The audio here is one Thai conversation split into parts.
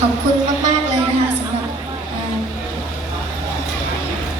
ขอบคุณมาก ๆ เลยนะคะสำหรับ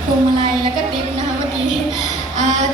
พวงมาลัยแล้วก็ดิฟนะคะเมื่อกี้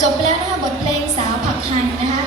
จบไปแล้วนะคะบทเพลงสาวผักหันนะคะ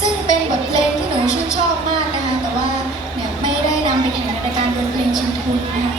ซึ่งเป็นบทเพลงที่หนูชื่นชอบมากนะคะ แต่ว่าเนี่ยไม่ได้นำไปแข่งในรายการดนเพลงชิงทุนนะคะ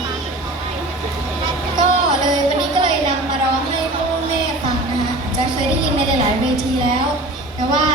ก็เลยวันนี้ก็เลยนำมาร้องให้พ่อแม่ฟังนะคะอาจจะเคยได้ยินในหลาย ๆ เวทีแล้ว แต่ว่า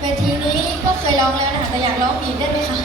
เวทีนี้ก็เคยร้องแล้วนะคะแต่อยากร้องอีกได้ไหมคะ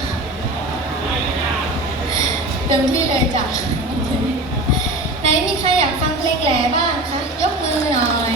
เต็มที่เลยจ้ะไหนมีใครอยากฟังเพลงแหล่บ้างคะยกมือหน่อย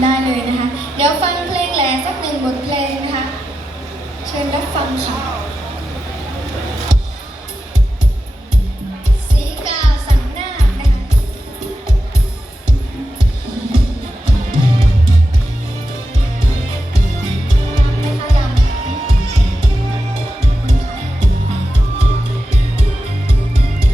ได้เลยนะคะ เดี๋ยวฟังเพลงแหล่สักหนึ่งบทเพลงนะคะ เชิญรับฟังค่ะ